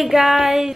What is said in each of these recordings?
guys.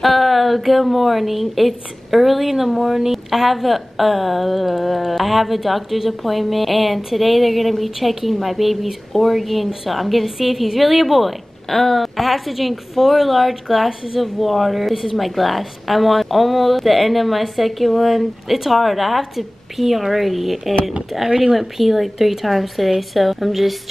Uh, good morning. It's early in the morning. I have a uh, I have a doctor's appointment, and today they're gonna be checking my baby's organs. So I'm gonna see if he's really a boy. Um, I have to drink four large glasses of water. This is my glass. I'm on almost the end of my second one. It's hard. I have to pee already, and I already went pee like three times today. So I'm just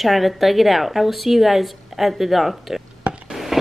trying to thug it out. I will see you guys at the doctor.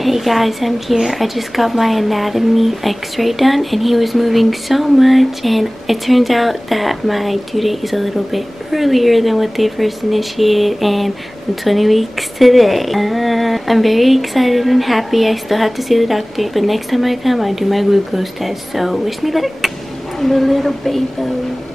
Hey guys, I'm here. I just got my anatomy x-ray done and he was moving so much and it turns out that my due date is a little bit earlier than what they first initiated and I'm 20 weeks today. Uh, I'm very excited and happy. I still have to see the doctor but next time I come I do my glucose test so wish me luck. The little baby.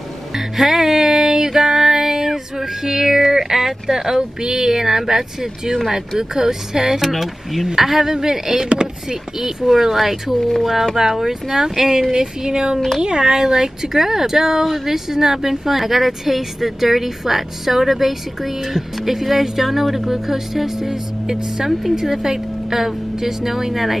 Hey you guys, we're here at the OB and I'm about to do my glucose test. Nope, you I haven't been able to eat for like 12 hours now and if you know me, I like to grub. So this has not been fun. I gotta taste the dirty flat soda basically. if you guys don't know what a glucose test is, it's something to the effect of just knowing that I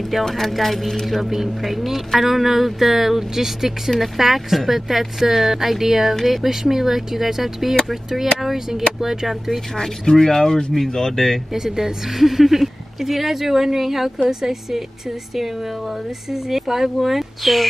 don't have diabetes while being pregnant. I don't know the logistics and the facts, hmm. but that's the idea of it. Wish me luck, you guys have to be here for three hours and get blood drawn three times. Three hours means all day. Yes, it does. if you guys are wondering how close I sit to the steering wheel, well, this is it. 5'1", so...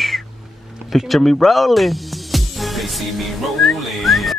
Picture me rolling. They see me rolling.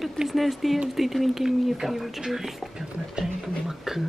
Look this nasty ass, they didn't give me a fever choice. Got my drink in my cup.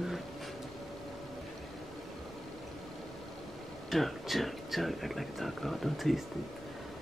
Chug, chug, chug. Act like a alcohol. Don't taste it.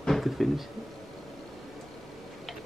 have to finish it.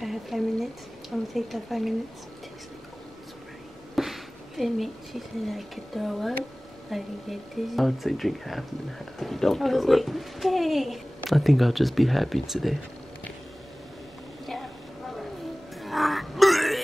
I have five minutes. I'm gonna take that five minutes. It Tastes like old spray. It makes, she said I could throw up. I could get dizzy. I would say drink half and then half. You don't I throw like, up. hey. I think I'll just be happy today. Yeah.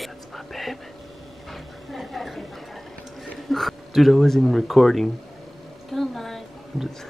That's my baby. Dude, I wasn't even recording. Don't lie. I'm just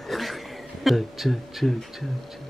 chug, chug, chug, chug, chug.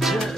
Chug.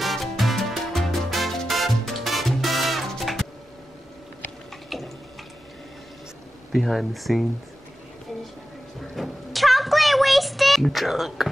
Behind the scenes. Chocolate wasted. You drunk.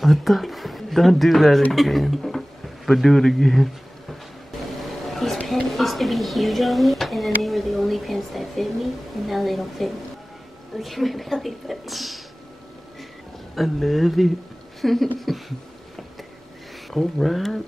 What the? Don't do that again. But do it again. These pants used to be huge on me, and then they were the only pants that fit me, and now they don't fit. Look at my belly button. I love it. Alright.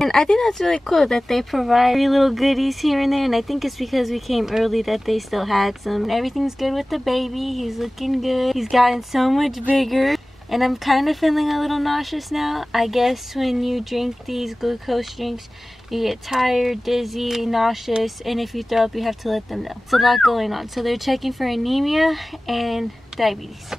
And I think that's really cool that they provide little goodies here and there. And I think it's because we came early that they still had some. Everything's good with the baby. He's looking good. He's gotten so much bigger. And I'm kind of feeling a little nauseous now. I guess when you drink these glucose drinks, you get tired, dizzy, nauseous, and if you throw up, you have to let them know. It's a lot going on. So they're checking for anemia and diabetes.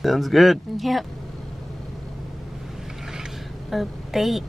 Sounds good. Yep. Update.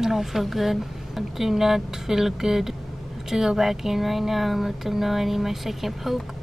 I don't feel good. I do not feel good. I have to go back in right now and let them know I need my second poke.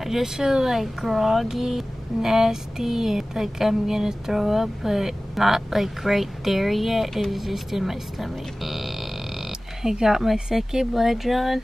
I just feel like groggy, nasty, and like I'm gonna throw up, but not like right there yet. It's just in my stomach. I got my second blood drawn.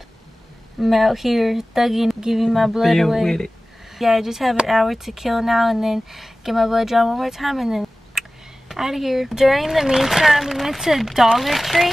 I'm out here thugging, giving my blood Feel away. with it. Yeah, I just have an hour to kill now and then get my blood drawn one more time and then out of here. During the meantime, we went to Dollar Tree.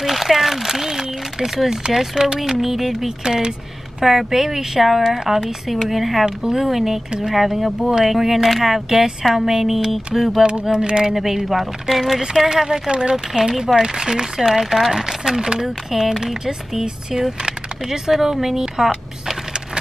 We found these. This was just what we needed because for our baby shower, obviously we're gonna have blue in it because we're having a boy. We're gonna have, guess how many blue bubble gums are in the baby bottle. Then we're just gonna have like a little candy bar too. So I got some blue candy, just these two. They're just little mini pops.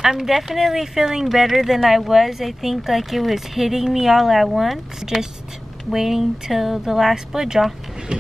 I'm definitely feeling better than I was. I think like it was hitting me all at once. Just waiting till the last blood draw.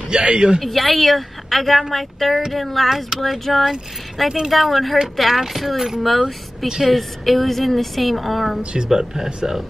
Yeah. Yeah, I got my third and last blood drawn. And I think that one hurt the absolute most because it was in the same arm. She's about to pass out.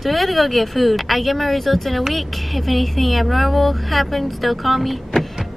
So we gotta go get food. I get my results in a week. If anything abnormal happens, they'll call me.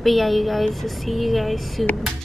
But yeah, you guys, I'll see you guys soon.